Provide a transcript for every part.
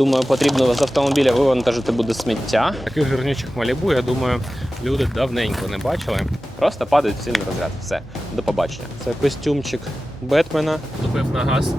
Думаю, потрібно з автомобіля вивантажити буде сміття. Таких жирнючих малібу, я думаю, люди давненько не бачили. Просто падають всі сильний розряд. Все, до побачення. Це костюмчик Бетмена. Тупив на газ.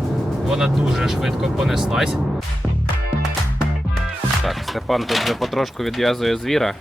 Вона дуже швидко понеслась. Так, Степан тут вже потрошку відв'язує звіра.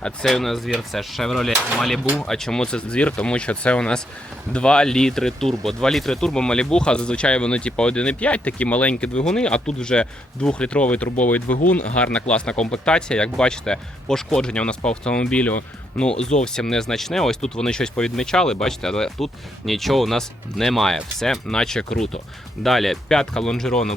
А цей у нас звір це Chevrolet Malibu. А чому це звір? Тому що це у нас 2 літри турбо. 2 літри турбо Малібуха, зазвичай вони типу 1,5, такі маленькі двигуни, а тут вже 2-літровий турбовий двигун, гарна класна комплектація. Як бачите, пошкодження у нас по автомобілю ну зовсім незначне. Ось тут вони щось повідмічали, бачите, але тут нічого у нас немає. Все наче круто. Далі п'ятка лонжерону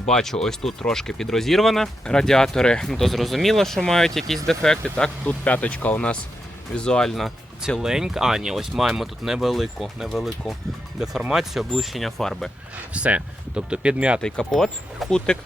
бачу, ось тут трошки підрозірвана. Радіатори, ну то зрозуміло, що мають якісь дефекти. Так, тут п'яточка у нас візуально ціленька. А, ні, ось маємо тут невелику, невелику деформацію, облущення фарби. Все. Тобто підм'ятий капот, кутик.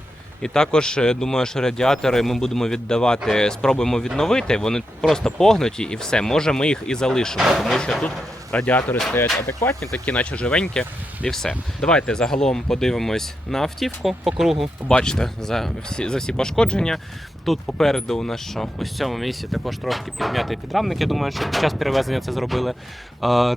І також е, думаю, що радіатори ми будемо віддавати, спробуємо відновити. Вони просто погнуті і все. Може, ми їх і залишимо, тому що тут радіатори стоять адекватні, такі, наче живенькі, і все. Давайте загалом подивимось на автівку по кругу. Побачите за всі за всі пошкодження. Тут попереду у нас що ось цьому місці також трошки підм'ятий підрамник. Я думаю, що під час перевезення це зробили. Е,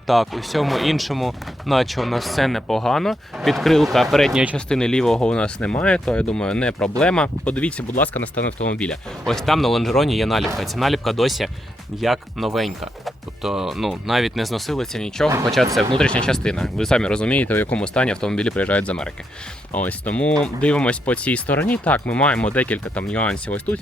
так, у всьому іншому, наче у нас все непогано. Підкрилка передньої частини лівого у нас немає, то я думаю, не проблема. Подивіться, будь ласка, на стан автомобіля. Ось там на лонжероні є наліпка. Ця наліпка досі як новенька. Тобто, ну навіть не зносилиться нічого, хоча це внутрішня частина. Ви самі розумієте, в якому стані автомобілі приїжджають з Америки. Ось тому дивимось по цій стороні. Так, ми маємо декілька там нюансів. Ось тут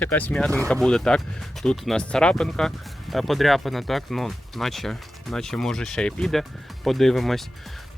якась м'ятинка буде, так. Тут у нас царапинка е, подряпана, так. Ну, наче, наче може ще й піде. Подивимось.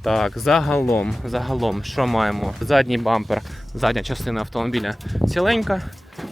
Так, загалом, загалом, що маємо? Задній бампер, задня частина автомобіля ціленька,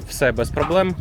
все без проблем.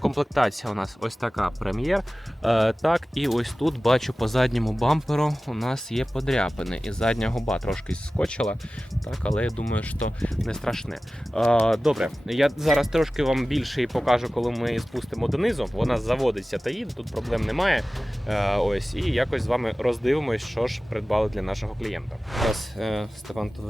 Комплектація у нас ось така прем'єр. Е, так, і ось тут бачу по задньому бамперу у нас є подряпини. І задня губа трошки скочила. Так, але я думаю, що не страшне. Е, добре, я зараз трошки вам більше і покажу, коли ми спустимо донизу. Вона заводиться та їде, тут проблем немає. Е, ось, і якось з вами роздивимось, що ж придбали для нашого клієнта. Зараз е, Степан тут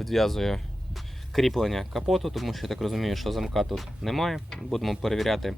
відв'язує кріплення капоту, тому що я так розумію, що замка тут немає. Будемо перевіряти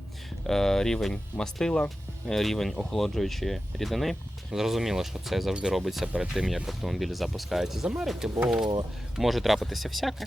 е, рівень мастила, е, рівень охолоджуючої рідини. Зрозуміло, що це завжди робиться перед тим, як автомобіль запускається з Америки, бо може трапитися всяке.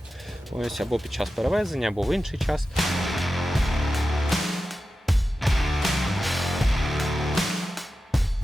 Ось або під час перевезення, або в інший час.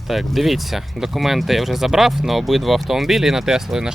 Так, дивіться, документи я вже забрав на обидва автомобілі, і на Теслу і на.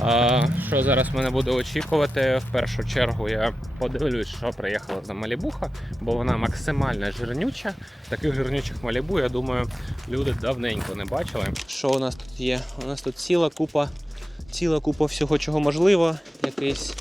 А, що зараз мене буде очікувати? В першу чергу я подивлюсь, що приїхала за Малібуха, бо вона максимально жирнюча. Таких жирнючих Малібу, я думаю, люди давненько не бачили. Що у нас тут є? У нас тут ціла купа, ціла купа всього, чого можливо. Якийсь,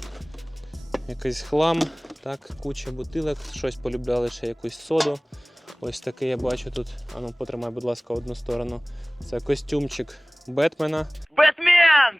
якийсь хлам, так, куча бутилок, щось полюбляли ще якусь соду. Ось такий я бачу тут. Ану, потримай, будь ласка, одну сторону. Це костюмчик Бетмена. Бетмен!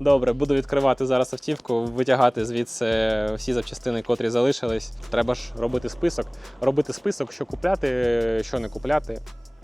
Добре, буду відкривати зараз автівку, витягати звідси всі запчастини, котрі залишились. Треба ж робити список. Робити список, що купляти, що не купляти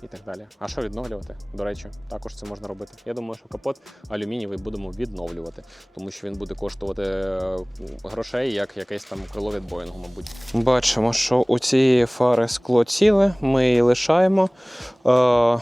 і так далі. А що відновлювати? До речі, також це можна робити. Я думаю, що капот алюмінієвий будемо відновлювати, тому що він буде коштувати е, грошей, як якесь там крило від Боїнгу, мабуть. Бачимо, що у цієї фари скло ціле, ми її лишаємо. Е,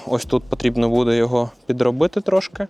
Ось тут потрібно буде його підробити трошки.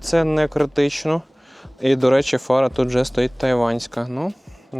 Це не критично. І, до речі, фара тут вже стоїть тайванська. Ну,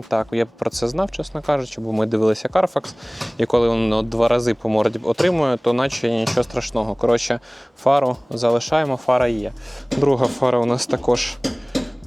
так, я про це знав, чесно кажучи, бо ми дивилися Carfax, і коли воно два рази по морді отримує, то наче нічого страшного. Коротше, фару залишаємо, фара є. Друга фара у нас також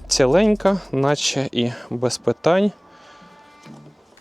ціленька, наче і без питань.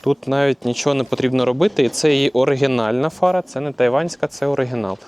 Тут навіть нічого не потрібно робити, і це її оригінальна фара, це не тайванська, це оригінал.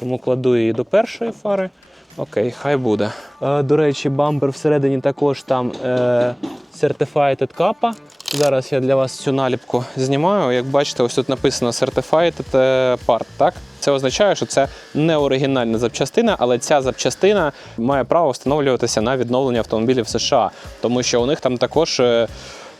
Тому кладу її до першої фари. Окей, хай буде. Е, до речі, бампер всередині також там е, Certified Kappa. Зараз я для вас цю наліпку знімаю. Як бачите, ось тут написано Certified е, Part. Так? Це означає, що це не оригінальна запчастина, але ця запчастина має право встановлюватися на відновлення автомобілів США, тому що у них там також.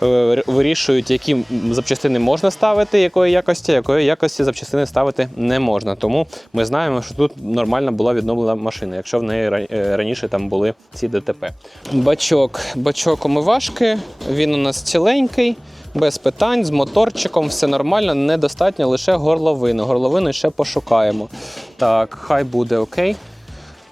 Е, Вирішують, які запчастини можна ставити, якої якості, якої якості запчастини ставити не можна. Тому ми знаємо, що тут нормально була відновлена машина, якщо в неї е, раніше там були ці ДТП. Бачок, бачок омивашки, він у нас ціленький. Без питань, з моторчиком, все нормально, недостатньо лише горловину. Горловину ще пошукаємо. Так, хай буде окей.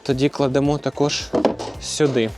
Тоді кладемо також сюди.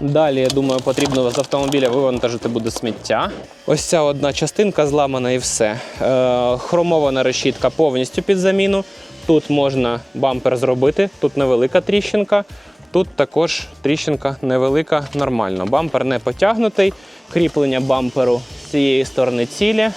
Далі, я думаю, потрібно з автомобіля вивантажити буде сміття. Ось ця одна частинка зламана і все. Е, хромована решітка повністю під заміну. Тут можна бампер зробити, тут невелика тріщинка. Тут також тріщинка невелика, нормально. Бампер не потягнутий. Кріплення бамперу з цієї сторони цілі.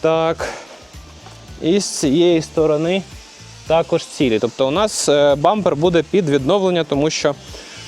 Так. І з цієї сторони також цілі. Тобто у нас е, бампер буде під відновлення, тому що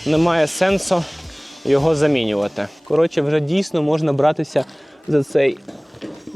немає сенсу його замінювати. Коротше, вже дійсно можна братися за цей.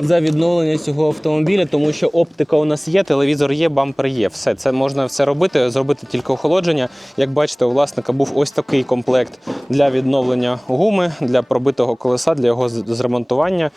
За відновлення цього автомобіля, тому що оптика у нас є, телевізор є, бампер є. Все це можна все робити, зробити тільки охолодження. Як бачите, у власника був ось такий комплект для відновлення гуми, для пробитого колеса, для його зремонтування.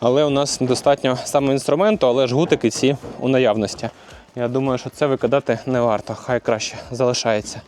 Але у нас недостатньо саме інструменту, але ж гутики ці у наявності. Я думаю, що це викидати не варто, хай краще залишається.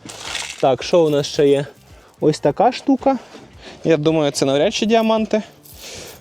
Так, що у нас ще є? Ось така штука. Я думаю, це навряд чи діаманти.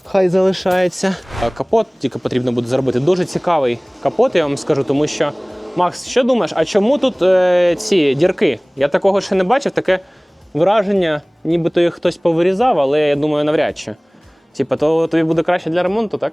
Хай залишається. А Капот тільки потрібно буде зробити. Дуже цікавий капот, я вам скажу, тому що. Макс, що думаєш, а чому тут е, ці дірки? Я такого ще не бачив, таке враження, нібито їх хтось повирізав, але я думаю, навряд чи. Типа, то тобі буде краще для ремонту, так?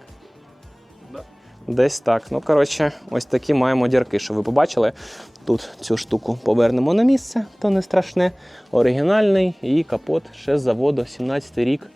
Десь так. Ну, коротше, ось такі маємо дірки, що ви побачили. Тут цю штуку повернемо на місце, то не страшне. Оригінальний і капот ще з заводу, 17 рік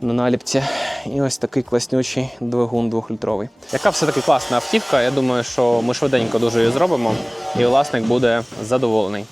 на наліпці. І ось такий класнючий двигун двохлітровий. Яка все-таки класна автівка. Я думаю, що ми швиденько дуже її зробимо, і власник буде задоволений.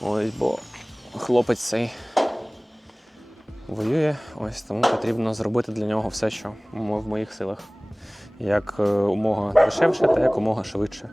Ось, бо хлопець цей воює, ось тому потрібно зробити для нього все, що в моїх силах. Як е, умога дешевше та якомога швидше.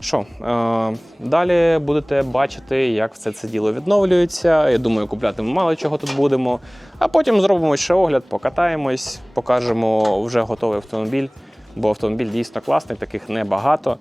Що, е, далі будете бачити, як все це діло відновлюється. Я думаю, купляти ми мало чого тут будемо. А потім зробимо ще огляд, покатаємось, покажемо вже готовий автомобіль, бо автомобіль дійсно класний, таких небагато.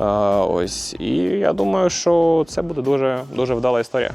Е, ось. І я думаю, що це буде дуже, дуже вдала історія.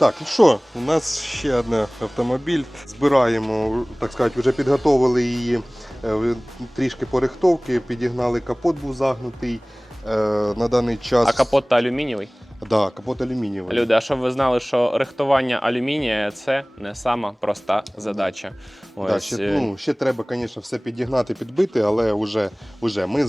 Так, ну що, у нас ще один автомобіль. Збираємо, так сказати, вже підготовили її е, трішки порихтовки, підігнали, капот був загнутий. Е, На даний час. А капот та алюмінієвий. Да, капот алюмінієвий. Люди, а щоб ви знали, що рихтування алюмінія це не сама проста задача. Да, ще, е, ну, ще треба, звісно, все підігнати, підбити, але вже, вже ми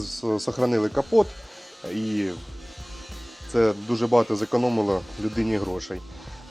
сохранили капот і це дуже багато зекономило людині грошей.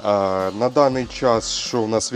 На даний час, що у нас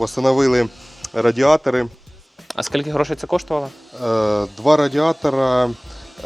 встановили радіатори. а скільки грошей це коштувало? Е, Два радіатора,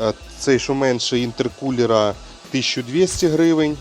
е, цей, що менше інтеркулера 1200 гривень,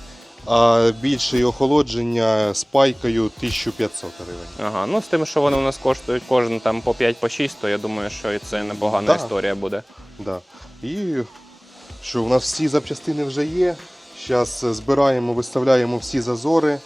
а більше охолодження з пайкою 1500 гривень. Ага, ну з тим, що вони у нас коштують кожен там по 5 по 6, то я думаю, що і це непогана Да. історія буде. Да. І що у нас всі запчастини вже є. Зараз збираємо, виставляємо всі зазори,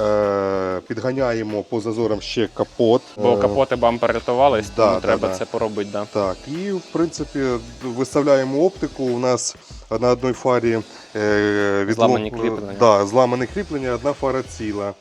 е, підганяємо по зазорам ще капот. Бо Е, капоти бампер рятувались, да, тому да, треба да. це поробити. Да. Так, і в принципі виставляємо оптику. У нас на одній фарі е, відлом- Зламані кріплення. Да, зламане кріплення, одна фара ціла.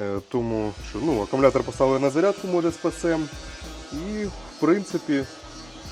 Е, тому що ну, акумулятор поставили на зарядку, може спасем. І в принципі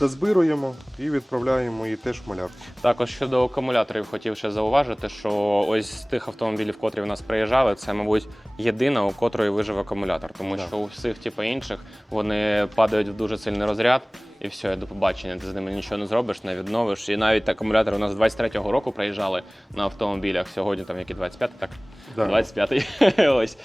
дозбируємо і відправляємо її теж в малярку. Також щодо акумуляторів хотів ще зауважити, що ось з тих автомобілів, котрі в нас приїжджали, це, мабуть, єдина, у котрої вижив акумулятор. Тому так. що у всіх, типу, інших, вони падають в дуже сильний розряд, і все, до побачення. Ти з ними нічого не зробиш, не відновиш. І навіть акумулятори у нас з 23-го року приїжджали на автомобілях. Сьогодні там які 25 так? Да. 25-й. Ось.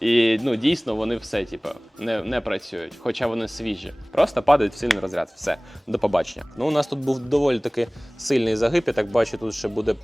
І ну, дійсно вони все, типу, не, не працюють, хоча вони свіжі. Просто падають в сильний розряд. Все, до побачення. Ну, у нас тут був доволі таки сильний загиб, я так бачу, тут ще буде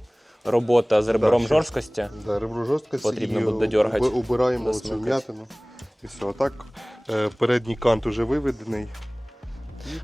робота з ребром ще. жорсткості. Да, ребро жорсткості. Потрібно буде дьоргать, уби- Убираємо цю м'ятину. І все. А так е, передній кант уже виведений.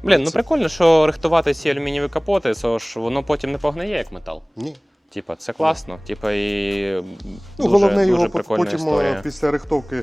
В Блін, ну прикольно, що рихтувати ці алюмінієві капоти, це ж воно потім не погниє як метал. Ні. Типа, це класно. Типа, і Ну, дуже, головне дуже його прикольна потім е, історія. після рихтовки е,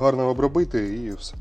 гарно обробити і все.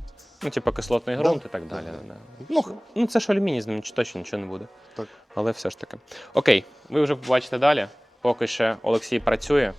Ну, типа кислотний Да. ґрунт і так далі. Да. да. Ну, х- ну це ж алюміній, з ним точно нічого не буде. Так. але все ж таки. Окей, ви вже побачите далі. Поки ще Олексій працює,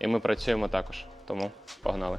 і ми працюємо також. Тому погнали.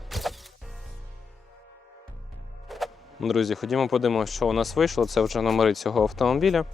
Друзі, ходімо подивимося, що у нас вийшло. Це вже номери цього автомобіля.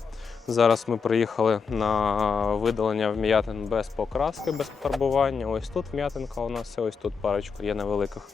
Зараз ми приїхали на видалення вм'ятин без покраски, без фарбування. Ось тут вм'ятинка у нас, ось тут парочку є невеликих.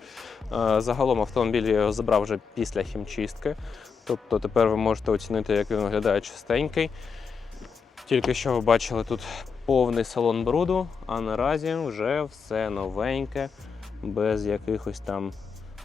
Е, Загалом автомобіль я його забрав вже після хімчистки. Тобто тепер ви можете оцінити, як він виглядає чистенький. Тільки що ви бачили тут повний салон бруду, а наразі вже все новеньке, без якихось там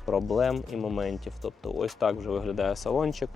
проблем і моментів. Тобто ось так вже виглядає салончик.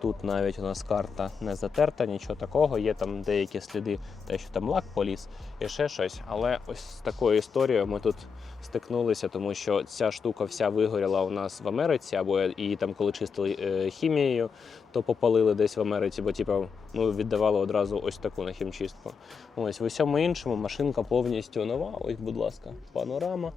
Тут навіть у нас карта не затерта, нічого такого. Є там деякі сліди, те, що там лак поліз і ще щось. Але ось з такою історією ми тут стикнулися, тому що ця штука вся вигоріла у нас в Америці, або її там, коли чистили е, хімією, то попалили десь в Америці, бо типу, ми віддавали одразу ось таку на хімчистку. Ось в усьому іншому машинка повністю нова. Ось, будь ласка, панорама.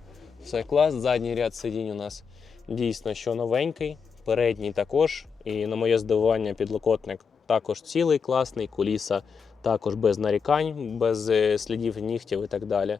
Все клас. Задній ряд сидінь у нас дійсно що новенький. Передній також. І на моє здивування, підлокотник також цілий, класний, куліса також без нарікань, без е, слідів нігтів і так далі.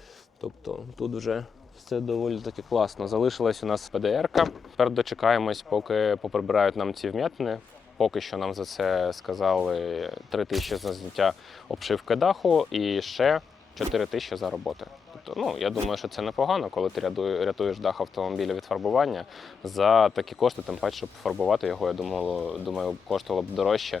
Тобто тут вже все доволі таки класно. Залишилась у нас ПДР-ка. Тепер дочекаємось, поки поприбирають нам ці вм'ятини. Поки що нам за це сказали 3 тисячі за зняття обшивки даху і ще 4 тисячі за роботи. Тобто, ну я думаю, що це непогано, коли ти рятуєш дах автомобіля від фарбування. За такі кошти, тим паче, щоб фарбувати його, я думаю, думаю, коштувало б дорожче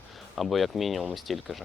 або як мінімум стільки ж.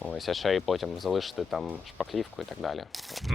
Ось, а ще і потім залишити там шпаклівку і так далі.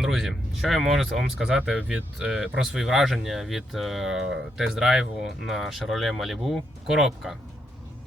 Друзі, що я можу вам сказати від е, про свої враження від е, тест-драйву на Chevrolet Malibu? Коробка.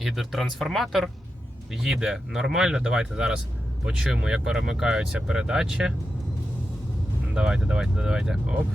Гідротрансформатор їде нормально. Давайте зараз почуємо, як перемикаються передачі. Давайте, давайте, давайте. Оп.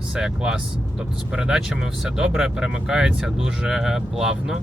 Все, клас. Тобто з передачами все добре, перемикається дуже плавно,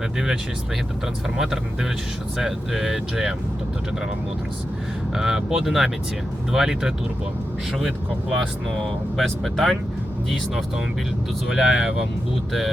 не дивлячись на гідротрансформатор, не дивлячись, що це е, GM, тобто General Motors. Е, По динаміці 2 літри турбо. Швидко, класно, без питань. Дійсно, автомобіль дозволяє вам бути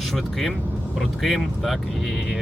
швидким, прудким, так і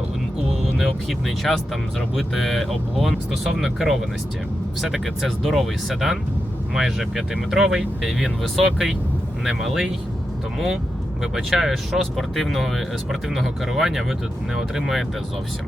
у- необхідний час там зробити обгон стосовно керованості. Все-таки це здоровий седан, майже 5-метровий. Він високий, немалий, тому вибачаю, що спортивного, спортивного керування ви тут не отримаєте зовсім.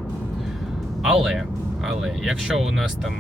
Але, але якщо у нас там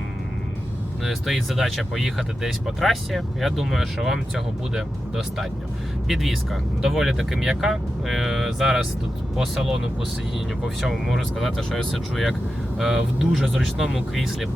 стоїть задача поїхати десь по трасі, я думаю, що вам цього буде достатньо. Підвізка доволі таки м'яка. Е, Зараз тут по салону, по сидінню, по всьому можу сказати, що я сиджу як е, в дуже зручному кріслі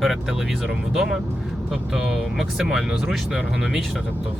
перед телевізором вдома. Тобто максимально зручно, ергономічно. Тобто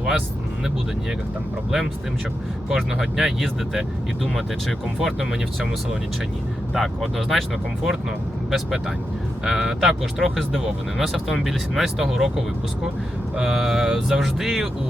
у вас не буде ніяких там проблем з тим, щоб кожного дня їздити і думати, чи комфортно мені в цьому салоні чи ні. Так, однозначно комфортно, без питань. Е, також трохи здивований. У нас автомобіль 17-го року випуску. Е, завжди у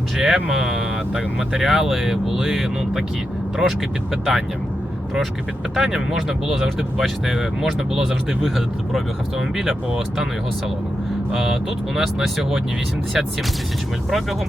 GM е, так, матеріали були ну, такі трошки під питанням. Трошки під питанням можна було завжди побачити, можна було завжди вигадати пробіг автомобіля по стану його салону. Тут у нас на сьогодні 87 тисяч миль пробігу,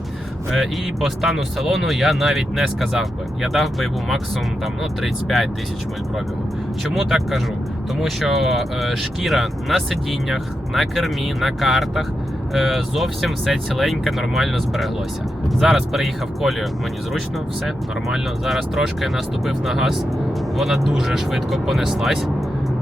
е, і по стану салону я навіть не сказав би. Я дав би йому максимум там ну 35 тисяч миль пробігу. Чому так кажу? Тому що е, шкіра на сидіннях, на кермі, на картах е, зовсім все ціленьке, нормально збереглося. Зараз переїхав колію, мені зручно, все нормально. Зараз трошки наступив на газ, вона дуже швидко понеслась.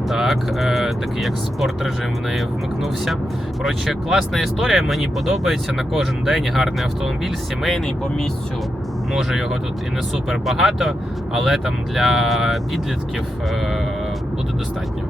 Так, е, такий як спорт режим в неї вмикнувся. Коротше, класна історія, мені подобається на кожен день. Гарний автомобіль, сімейний по місцю. Може його тут і не супер багато, але там для підлітків е, буде достатньо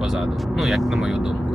позаду. Ну, як на мою думку.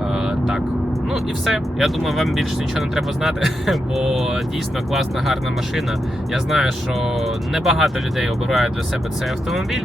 Е, так. Ну і все. Я думаю, вам більше нічого не треба знати, бо дійсно класна, гарна машина. Я знаю, що небагато людей обирають для себе цей автомобіль,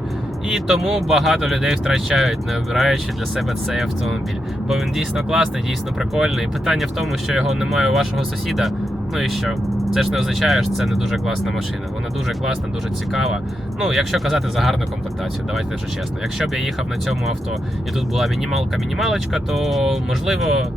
і тому багато людей втрачають, не обираючи для себе цей автомобіль. Бо він дійсно класний, дійсно прикольний. Питання в тому, що його немає у вашого сусіда. Ну і що? Це ж не означає, що це не дуже класна машина. Вона дуже класна, дуже цікава. Ну, якщо казати за гарну комплектацію, давайте вже чесно. Якщо б я їхав на цьому авто і тут була мінімалка-мінімалочка, то можливо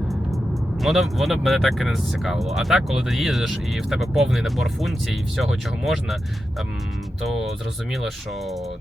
воно, воно б мене так і не зацікавило. А так, коли ти їдеш і в тебе повний набор функцій і всього, чого можна, там, то зрозуміло, що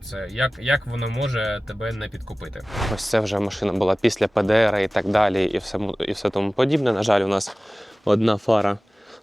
це як, як воно може тебе не підкупити. Ось це вже машина була після ПДР і так далі, і все, і все тому подібне. На жаль, у нас одна фара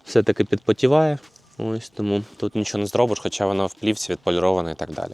все-таки підпотіває. Ось тому тут нічого не зробиш, хоча вона в плівці відполірована і так далі.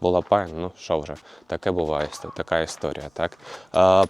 Була паяна, ну що вже, таке буває, така історія. Так?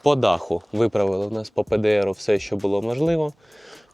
По даху виправили в нас по ПДРу все, що було можливо.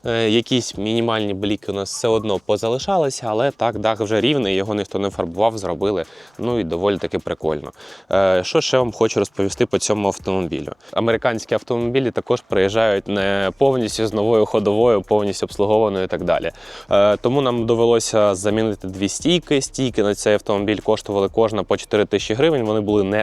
Е, якісь мінімальні бліки у нас все одно позалишалися, але так, дах вже рівний, його ніхто не фарбував, зробили. Ну і доволі таки прикольно. Е, що ще вам хочу розповісти по цьому автомобілю? Американські автомобілі також приїжджають не повністю з новою ходовою, повністю обслугованою і так далі. Е, тому нам довелося замінити дві стійки. Стійки на цей автомобіль коштували кожна по 4 тисячі гривень. Вони були не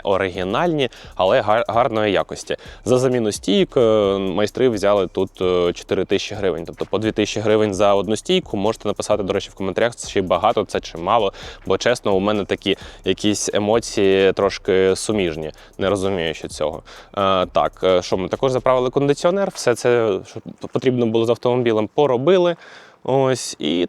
оригінальні, але гар- гарної якості. За заміну стійок е, майстри взяли тут е, 4 тисячі гривень. Тобто по 2000 гривень за одну стійку. Можете написати, до речі, в коментарях, чи багато це чи мало. Бо чесно, у мене такі якісь емоції трошки суміжні, не розуміючи цього. Е, так, е, що ми також заправили кондиціонер, все це, що потрібно було з автомобілем, поробили. Ось і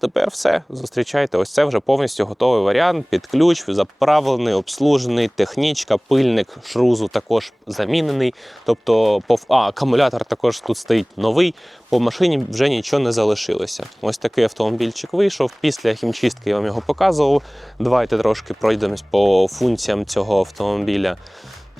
тепер все. Зустрічайте. Ось це вже повністю готовий варіант. Під ключ, заправлений, обслужений, технічка, пильник шрузу також замінений. Тобто, по а, акумулятор також тут стоїть новий. По машині вже нічого не залишилося. Ось такий автомобільчик вийшов. Після хімчистки я вам його показував. Давайте трошки пройдемось по функціям цього автомобіля.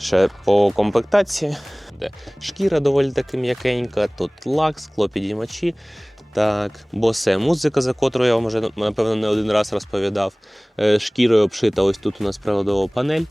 Ще по комплектації, де шкіра доволі таки м'якенька, тут лак, склопідіймачі. Так, босе музика, за котру я вам вже напевно не один раз розповідав. Е, Шкірою обшита, ось тут у нас приладова панель.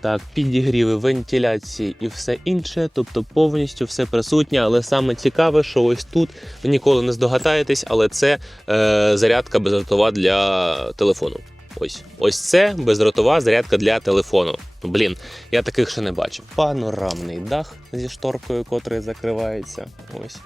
Так, підігріви, вентиляції і все інше, тобто повністю все присутнє. Але саме цікаве, що ось тут ви ніколи не здогадаєтесь, але це е, зарядка бездротова для телефону. Ось ось це бездротова зарядка для телефону. Блін, я таких ще не бачив. Панорамний дах зі шторкою, котрий закривається. Ось.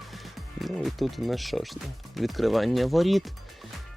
Ну і тут у нас що ж? Відкривання воріт.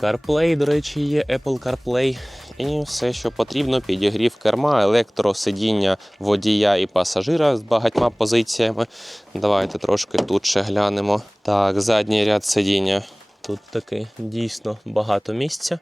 CarPlay, до речі, є Apple CarPlay. І все, що потрібно, підігрів керма, електросидіння водія і пасажира з багатьма позиціями. Давайте трошки тут ще глянемо. Так, задній ряд сидіння. Тут таки дійсно багато місця.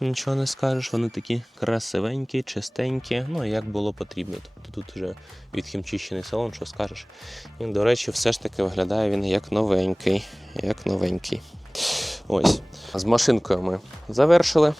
Нічого не скажеш, вони такі красивенькі, чистенькі, ну як було потрібно. Тобто тут вже відхімчищений салон, що скажеш. І, до речі, все ж таки виглядає він як новенький. Як новенький. Ось. З машинкою ми завершили.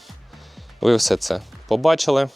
Ви все це побачили.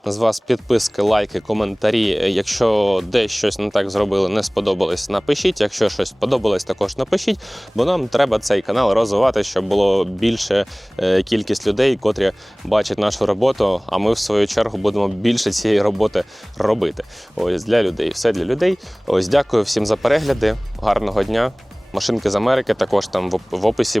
З вас підписки, лайки, коментарі. Якщо десь щось не так зробили, не сподобалось, напишіть. Якщо щось сподобалось, також напишіть, бо нам треба цей канал розвивати, щоб було більше е, кількість людей, котрі бачать нашу роботу. А ми в свою чергу будемо більше цієї роботи робити. Ось для людей, все для людей. Ось дякую всім за перегляди. Гарного дня. Машинки з Америки також там в в описі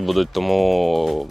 будуть, тому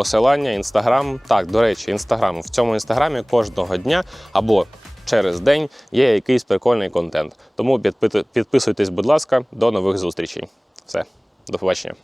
посилання, інстаграм. Так, до речі, інстаграм. В цьому інстаграмі кожного дня або через день є якийсь прикольний контент. Тому підписуйтесь, будь ласка, до нових зустрічей. Все, до побачення.